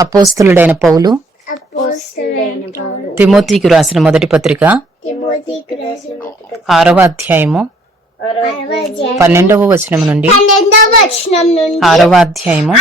అపోస్తులుడైన పౌలు. తిమోతికి రాసిన మొదటి పత్రిక. ఆరవ అధ్యాయము. పన్నెండవ వచనం నుండి. ఆరవ అధ్యాయము.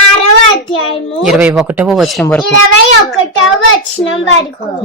ఇరవై ఒకటవ వచనం వరకు.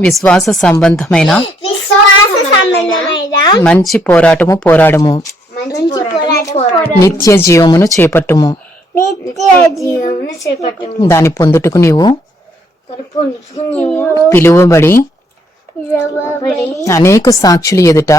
విశ్వాస సంబంధమైన మంచి పోరాటము పోరాడము. నిత్య జీవమును చేపట్టము. దాని పొందుటకు నీవు పిలువబడి అనేక సాక్షులు ఎదుట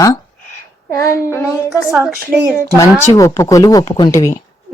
మంచి ఒప్పుకోలు ఒప్పుకుంటివి.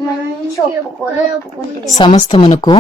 మంచి ఒప్పుకోలు ఒప్పుకుంటుంది సమస్తమునకు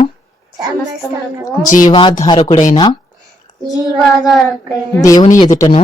సమస్తమునకు జీవాధారకుడైన దేవుని ఎదుటను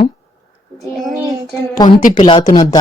పొంతి పిలాతునొద్ద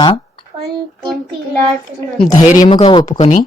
ధైర్యముగా ఒప్పుకొని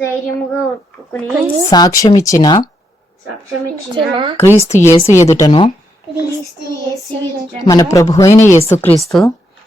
ధైర్యముగా ఒప్పుకుని సాక్ష్యం ఇచ్చిన క్రీస్తు యేసు ఎదుటను క్రీస్తు యేసు ఎదుట మన ప్రభు అయిన యేసుక్రీస్తు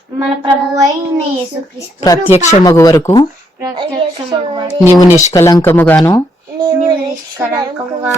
మన ప్రభు అయిన యేసుక్రీస్తు ప్రత్యక్షమగు వరకు నీవు నిష్కలంకముగాను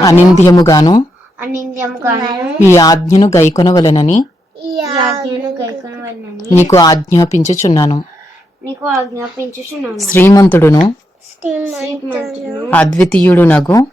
అనింద్యముగాను అనింద్యముగాను ఈ ఆజ్ఞను గైకొనవలెనని ఈ ఆజ్ఞను గైకొనవలనని నీకు ఆజ్ఞాపించుచున్నాను. నీకు ఆజ్ఞాపించుచున్నాను. శ్రీమంతుడును అద్వితీయుడునగు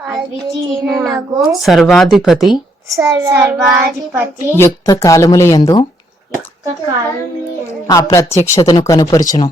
అద్వితీయునగు సర్వాధిపతి. సర్వాధిపతి. యుక్త యుక్త కాలములందు ఆ ప్రత్యక్షతను కనుపరుచును.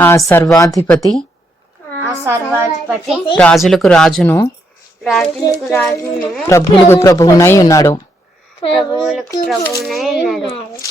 ఆ సర్వాధిపతి. రాజులకు రాజును. ప్రభువులకు ప్రభువునై ఉన్నాడు.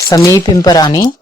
సమీపింపరాని.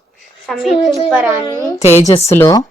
తేజస్సులో.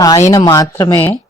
ఆయన మాత్రమే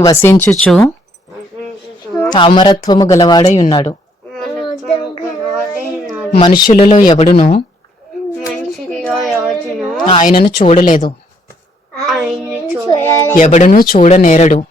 వసించుచు అమరత్వము గలవాడై ఉన్నాడు. మనుషులలో ఎవడును ఆయనను చూడలేదు. ఎవడును చూడనేరడు.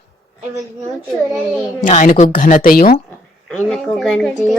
ఆయనకు ఘనతయు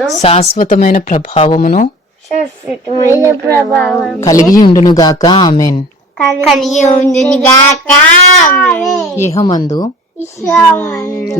శాశ్వతమైన ప్రభావమును కలిగి ఉండునుగాక. ఆమెన్. కలిగి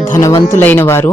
ధనవంతులైన వారు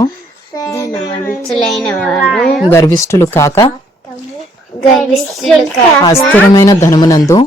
ధనవంతులైన వారు గర్విష్ఠులు కాక గర్విష్ఠులు అస్థిరమైన ధనమునందు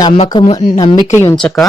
నమ్మకము నమ్మిక ఎంచక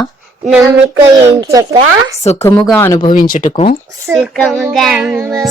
సుఖముగా అనుభవించుటకు సుఖముగా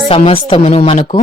సమస్తమును మనకు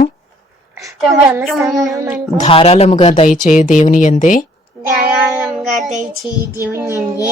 ధారాళముగా దయచేయు దేవుని ఎందే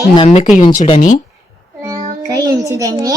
నమ్మిక ఎంచుదని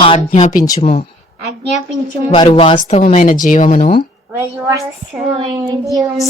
ఆజ్ఞాపించుము. ఆజ్ఞాపించు వారు వాస్తవమైన జీవమును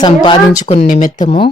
సంపాదించుకున్న నిమిత్తము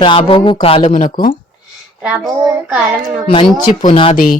రాబోవు కాలమునకు రాబో కాలంలో మంచి పునాది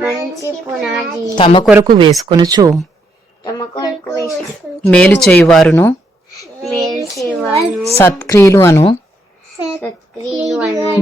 మంచి పునాది తమ కొరకు వేసుకొనుచు. మేలు చేయువారును. సత్క్రియలు అను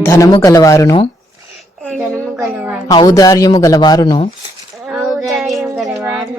ధనము గలవారును. ఔదార్యము గలవారును.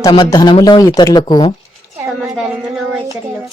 తమ ధనములో ఇతరులకు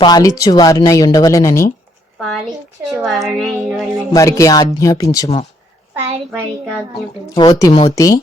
పాలిచ్చు వారునై ఉండవలెనని వారికి ఆజ్ఞాపించుము. ఓ తిమోతి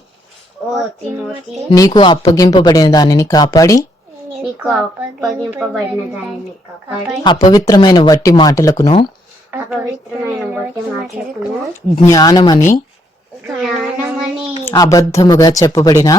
నీకు అప్పగింపబడిన దానిని కాపాడి అపవిత్రమైన వట్టి మాటలకును జ్ఞానమని అబద్ధముగా చెప్పబడిన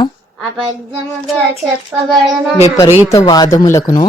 విపరీత వాదములకును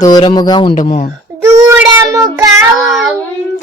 దూరముగా ఉండము. దూరముగా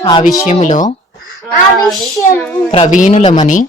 ఆ విషయములో ప్రవీణులమని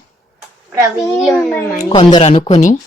కొందరు అనుకుని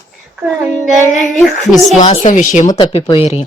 విశ్వాస విషయము తప్పిపోయిరి.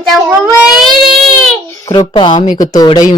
తప్పుపోయింది. కృప మీకు తోడై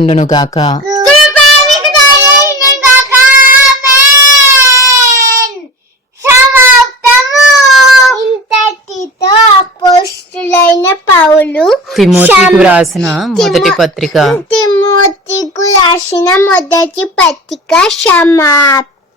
పౌలు తిమోతికి వ్రాసిన మొదటి పత్రిక. తిమోతికు రాసిన మొదటి పత్రిక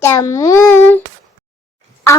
Temu.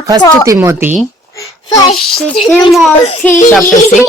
First Timothy. First Timothy. Chapter 6.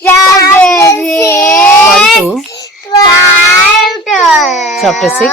Chapter 6. 1 Chapter 6.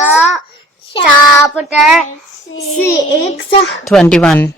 Chapter 21.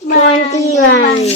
21.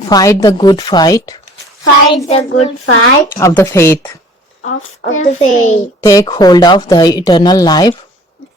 Fight the good fight. Fight the good fight. Of the faith. Of, of the faith. Take hold of the eternal life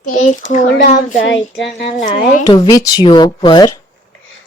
Take hold of the eternal life to which you were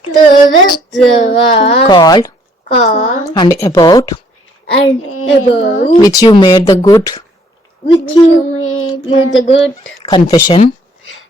to which you were called called and about and above which you made the good which you made with the good confession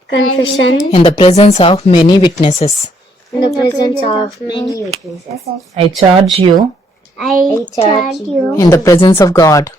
confession in the presence of many witnesses. in the presence of many witnesses. I charge you I charge you in the presence of God,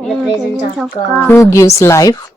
in the presence of God who gives life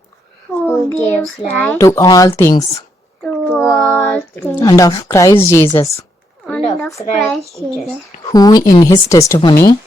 who gives life to all things, to all things. And of Christ Jesus, and of Christ Jesus. Who in his testimony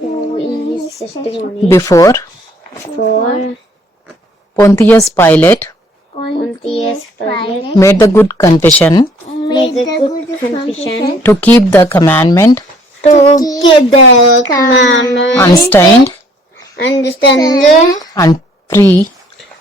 who in his testimony before for Pontius Pilate Pontius Pilate made the good confession made the good confession to keep the commandment to keep the commandment unstained understand and free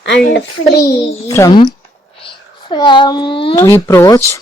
and free. from? From reproach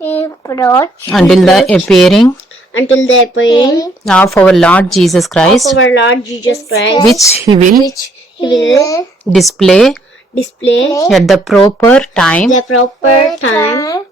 reproach until the appearing? Until the appearing. Of our Lord Jesus Christ, of our Lord Jesus Christ, which he will which He will display? display at the proper time. the proper time.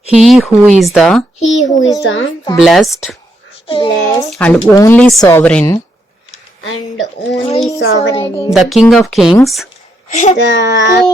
He who is the He who is the blessed blessed and only sovereign, and only sovereign, the King of kings the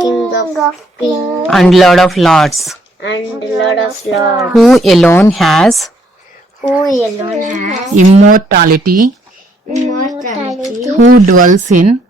King of kings. And Lord of lords, and Lord of lords, who alone has who alone has immortality, immortality, who dwells in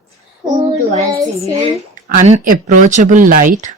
who dwells in unapproachable light,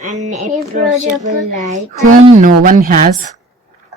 unapproachable light, whom no one has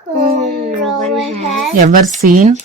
whom no one has ever seen?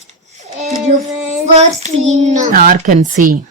ever seen. Or can see.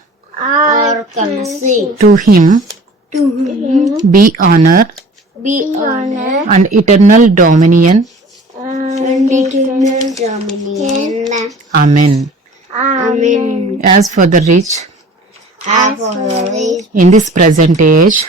Or can. Mm-hmm. To him To him be honor be honor and eternal dominion. and mm-hmm. eternal dominion. Amen. Amen. As for the rich As always, in this present age,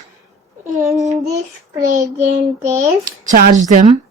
in this present days, charge them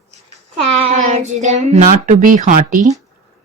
charge them not to be haughty,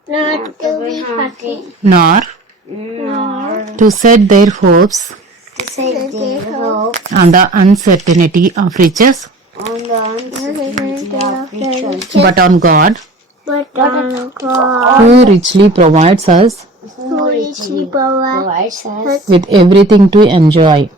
not to be haughty, nor nor to set their hopes. To set their hope on the uncertainty of riches, on the uncertainty of riches, but on God, but on God, who richly provides us. Who richly provides us. With everything to enjoy.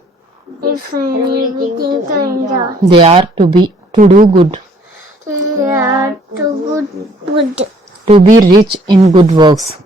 everything to enjoy. They are to be to do good, They are to good, good, to be rich in good works, to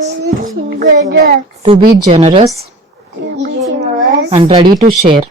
be rich in good to be generous to be generous and ready to share,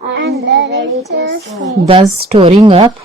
and ready to share. thus storing up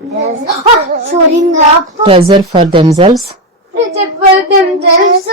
Soaring up, treasure for themselves. Protect for themselves.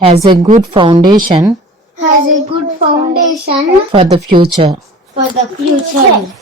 As a good foundation has a good foundation for the future, for the future,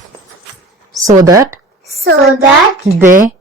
so that so that they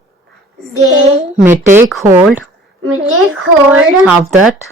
they may take hold take hold of that.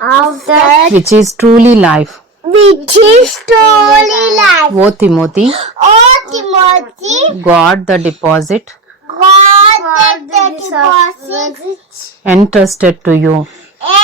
Of that. which is truly life. which is truly life. O Timothy, Oh Timothy, God the deposit. God the deposit. Entrusted to you.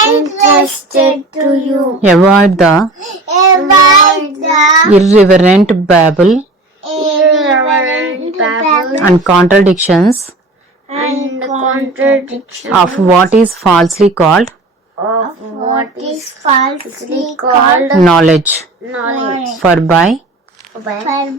entrusted to you. Avoid the Avoid the irreverent babble. irreverent babble. And contradictions contradiction of what is falsely called of what is falsely called knowledge. knowledge. For by For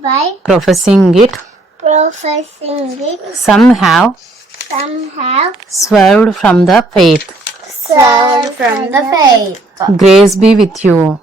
by professing it, professing it, some have some have swerved from the faith. served from the faith. Grace be with you.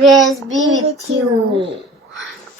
Grace be with you.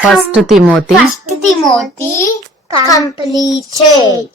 First Timothy First Timothy completed.